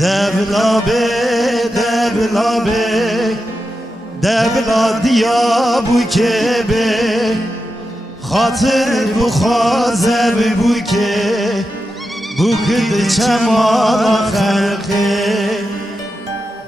Devla be, devla be. Devla diya bu kebe. Hatır bu hazeb bu ke. Bu kıdı çemala halkı.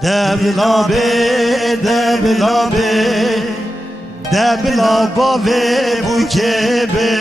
Devla be, devla be. Devla bave bu kebe.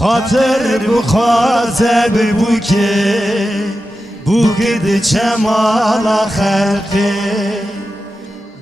Hatır bu hazeb bu ke. بوکد چمال خلقه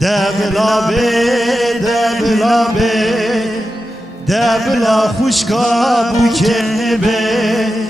دبلا بی دبلا بی دبلا خوشکا بوکه به.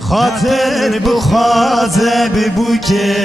خاطر بخوازه ببوکه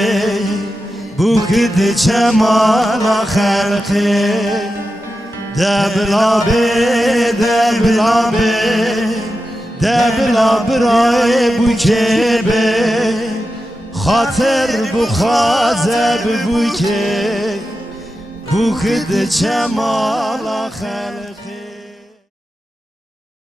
بوکد چمال خلقه دبلا بی دبلا بی دبلا برای بوکه به. خاطر بو خوازه بو که بو کد چمالا خلقه